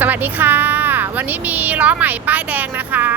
สวัสดีค่ะ วันนี้มีล้อใหม่ป้ายแดงนะคะ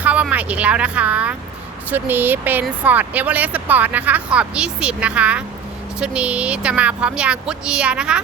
เข้ามาใหม่อีกแล้วนะคะ ชุดนี้เป็น Ford Everest Sport นะคะ ขอบ 20 นะคะ ชุดนี้จะมาพร้อมยางกุดเยียนะคะ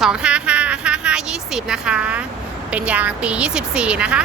255 55 20 นะคะ เป็นยางปี 24 นะคะ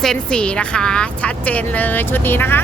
เส้นสีนะคะ ชัดเจนเลยชุดนี้นะคะ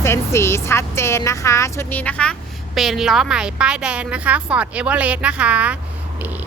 เส้ นสีชัดเจนนะคะ ชุดนี้นะคะ เป็นล้อใหม่ป้ายแดงนะคะ Ford Everest นะคะนี่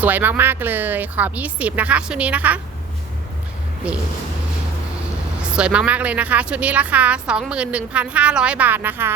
สวยมากๆเลยขอบ 20 นะคะ ชุดนี้นะคะนี่สวยมากๆเลยนะคะ ชุดนี้ราคา 21,500 บาทนะคะ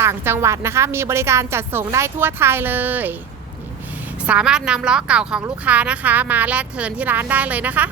ต่างจังหวัดนะคะ มีบริการจัดส่งได้ทั่วไทยเลย สามารถนำล้อเก่าของลูกค้านะคะ มาแลกเทินที่ร้านได้เลยนะคะ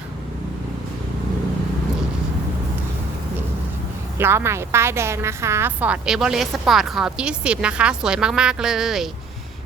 ล้อใหม่ป้ายแดงนะคะ Ford Everest Sport ขอบ 20 นะคะ สวยมาก ๆ เลย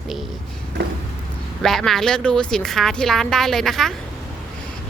นี่ แวะมาเลือกดูสินค้าที่ร้านได้เลยนะคะ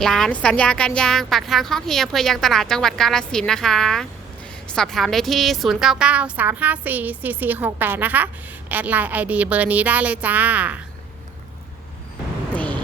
ร้านสัญญาการยาง ปากทางข้องเฮียอำเภอยางตลาดจังหวัดกาฬสินนะคะ สอบถามได้ที่ 0993544468 นะคะ แอดไลน์ ID เบอร์นี้ได้เลยจ้า นี่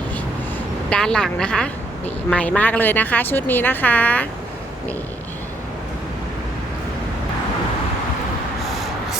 ด้านหลังนะคะ นี่ใหม่มากเลยนะคะ ชุดนี้นะคะ นี่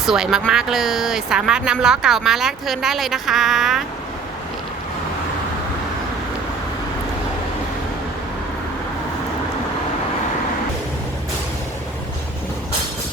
สวยมากๆเลย สามารถนำล้อเก่ามาแลกเทินได้เลยนะคะ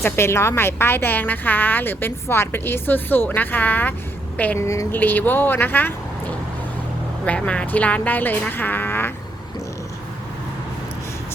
จะเป็นล้อใหม่ป้ายแดงนะคะ หรือเป็น Ford เป็น Isuzu นะคะ เป็น r e v o นะคะ แวะมาที่ร้านได้เลยนะคะ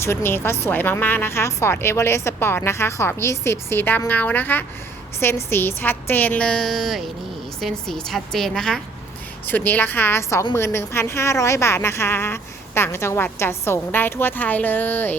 ชุดนี้ก็สวยมาก ๆ นะคะ Ford Everest Sport นะคะ ขอบ 20 สีดำเงานะคะ เส้นสีชัดเจนเลยนี่เส้นสีชัดเจนนะคะ ชุดนี้ราคา 21,500 บาทนะคะ ต่างจังหวัดจัดส่งได้ทั่วไทยเลย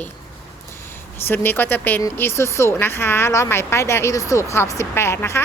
ชุดนี้ก็จะเป็น i s u z u นะคะล้อใหม่ป้ายแดง i s u z u ขอบ 18 นะคะ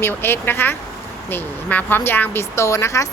m i l X นะคะนี่มาพร้อมยางบิสโตนะคะ 265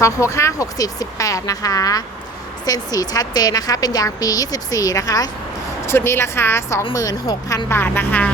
265 60 18 นะคะ เส้นสีชัดเจนนะคะ เป็นยางปี 24 นะคะ ชุดนี้ราคา 26,000 บาทนะคะ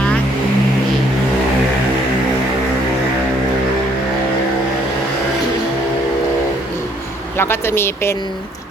เราก็จะมีเป็น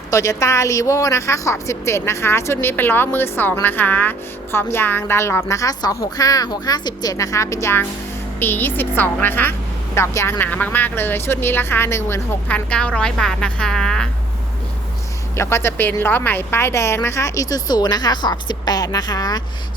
โตโยต้ารีโวนะคะ ขอบ 17 นะคะ ชุดนี้เป็นล้อมือ 2 นะคะ พร้อมยางดันหลอบนะคะ 265 6517นะคะ เป็นยางปี 22 นะคะ ดอกยางหนามาก ๆ เลย ชุดนี้ราคา 16,900 บาทนะคะ แล้วก็จะเป็นล้อใหม่ป้ายแดงนะคะอีซูซูนะคะขอบ 18 นะคะ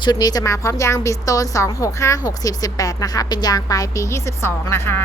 ชุดนี้จะมาพร้อมยางบิสโตน 265 60 18 นะคะ เป็นยางปลายปี 22 นะคะ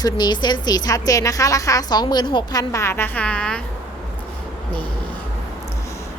ชุดนี้เส้นสีชัดเจนนะคะ ราคา 26,000 บาทนะคะ นี่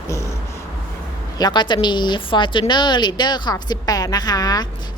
นี่แล้วก็จะมี Fortuner Leader ขอบ 18 นะคะ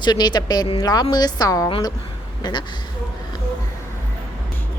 ชุดนี้จะเป็นล้อมือ2หรือนะ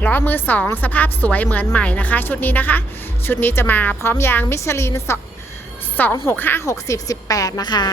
ล้อมือ2สภาพสวยเหมือนใหม่นะคะ ชุดนี้นะคะ ชุดนี้จะมาพร้อมยางมิชลิน265 60 18นะคะ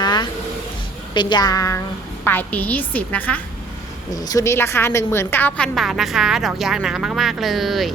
เป็นยางปลายปี 20 นะคะนี่ชุดนี้ราคา 19,000 บาทนะคะ ดอกยางหนามากๆเลย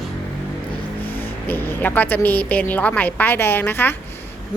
นี่แล้วก็จะมีเป็นล้อใหม่ป้ายแดงนะคะ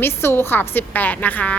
มิซูขอบ 18 นะคะ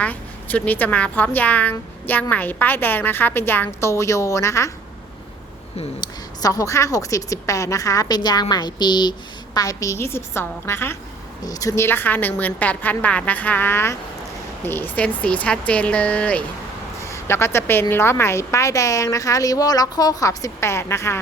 ชุดนี้จะมาพร้อมยางยางใหม่ป้ายแดงนะคะ เป็นยางโตโยนะคะ สองหกห้าหกสิบสิบแปดนะคะ เป็นยางใหม่ปีปลายปี 22 นะคะนี่ชุดนี้ราคา 18,000 บาทนะคะนี่เส้นสีชัดเจนเลย แล้วก็จะเป็นล้อใหม่ป้ายแดงนะคะ r e v o l o c o ขอบ 18 นะคะ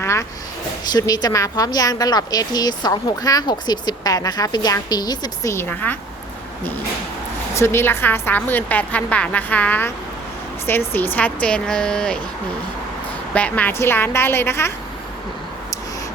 ชุดนี้จะมาพร้อมยางดันหลบ AT 265 60 18 นะคะ เป็นยางปี 24 นะคะนี่ชุดนี้ราคา 38,000 บาทนะคะ เส้นสีชัดเจนเลยนี่แวะมาที่ร้านได้เลยนะคะ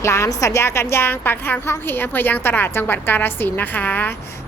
ร้านสัญญากันยางปากทางห้องเฮียอำเภอยางตลาดจังหวัดกาฬสินนะคะ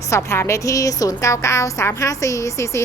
สอบถามได้ที่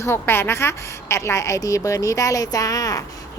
0993544468 นะคะ แอดไลน์ ID เบอร์นี้ได้เลยจ้า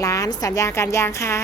ร้านสัญญากันยางค่ะ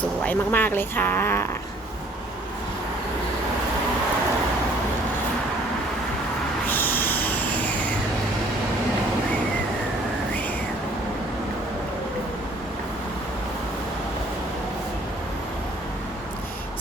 สวยมาก ๆ เลยค่ะ